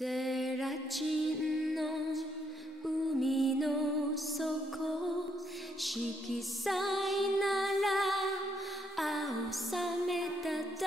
ゼラチンの海の底色彩なら青さめたた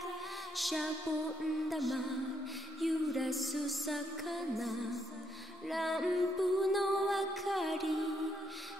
くシャボン玉揺らす魚ランプの明かり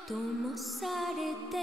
灯されて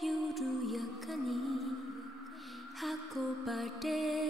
緩やかに運ばれる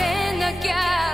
れなきゃ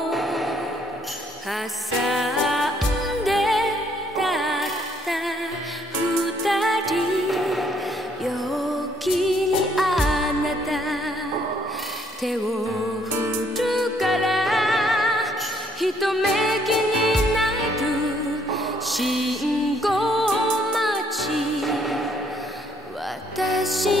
心。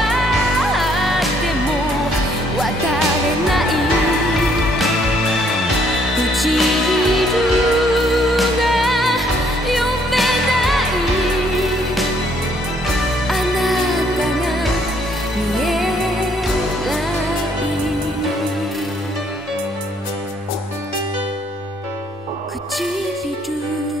chỉ vì đường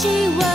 希望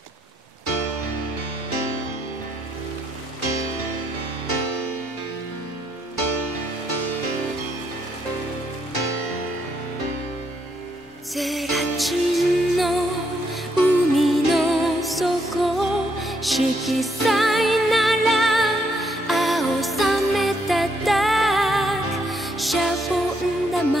シャボン玉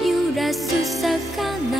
揺らす魚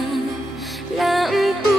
ランプ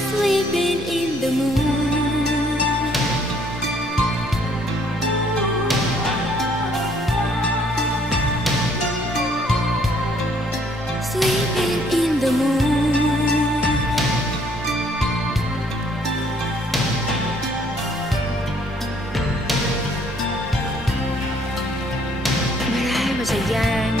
was young,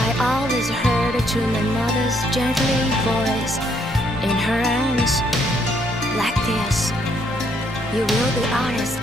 I always heard to my mother's gently voice in her arms, like this. You will be honest.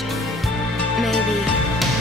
Maybe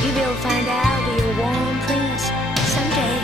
you will find out your warm prince someday.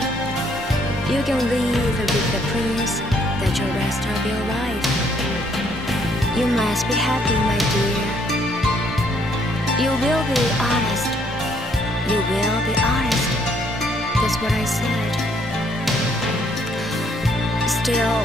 You can live with the prince that your rest of your life. You must be happy, my dear. You will be honest. You will be honest. That's what I said. Still,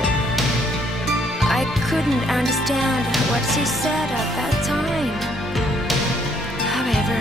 I couldn't understand what she said at that time. However,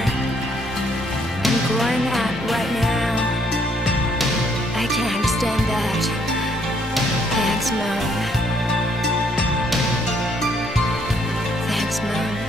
I'm growing up right now. I can understand that. Thanks, Mom. Thanks, Mom.